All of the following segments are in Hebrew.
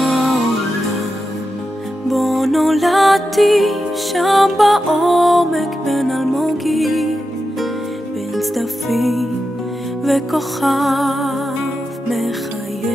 העולם בו נולדתי שם בעומק בין אלמוגים בין צדפים וכוכב מחייב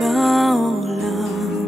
בעולם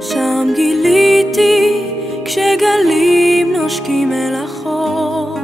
שם גיליתי כשגלים נושקים אל החוף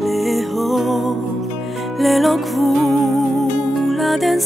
לאהוב ללא גבול עד אין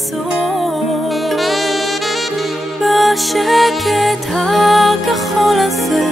בשקט הכחול הזה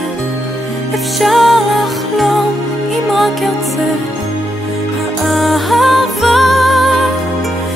אפשר לחלום אם רק ארצה. האהבה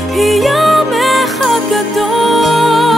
היא ים אחד גדול,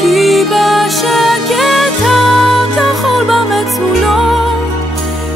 כי בשקט הכחול במצולות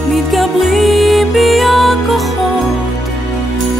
מתגברים בי הכוחות.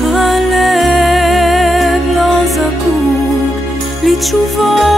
הלב לא זקוק לתשובות.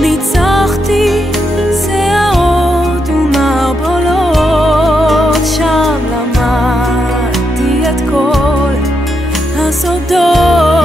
ניצחתי שערות ומערבולות, שם למדתי את כל הסודות.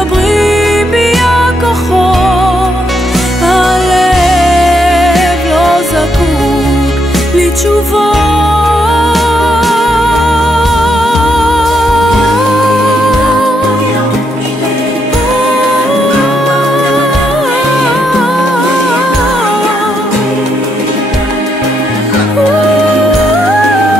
מתגברים בי הכוחות. הלב לא זקוק בשקט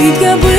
一个不